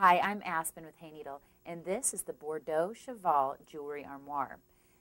Hi, I'm Aspen with Hayneedle, and this is the Bordeaux Cheval Jewelry Armoire.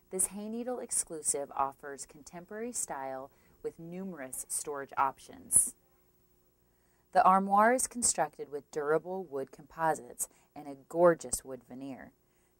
This Hayneedle exclusive offers contemporary style with numerous storage options. The armoire is constructed with durable wood composites and a gorgeous wood veneer.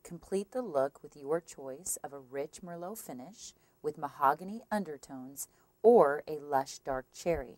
Complete the look with your choice of a rich Merlot finish with mahogany undertones or a lush dark cherry.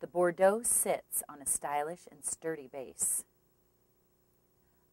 The Bordeaux sits on a stylish and sturdy base.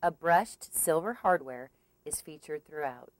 A brushed silver hardware is featured throughout.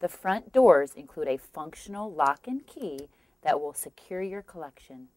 The front doors include a functional lock and key that will secure your collection.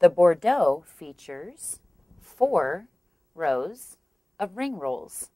The Bordeaux features four rows of ring rolls.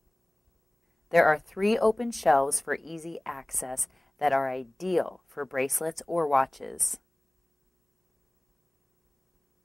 There are three open shelves for easy access that are ideal for bracelets or watches.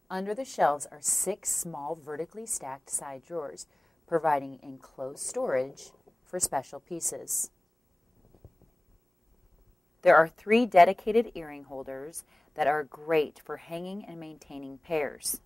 Under the shelves are six small vertically stacked side drawers, providing enclosed storage for special pieces. There are three dedicated earring holders that are great for hanging and maintaining pairs.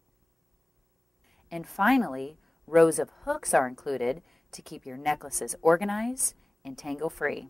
And finally, rows of hooks are included to keep your necklaces organized and tangle free.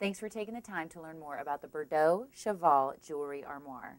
Thanks for taking the time to learn more about the Bordeaux Cheval Jewelry Armoire.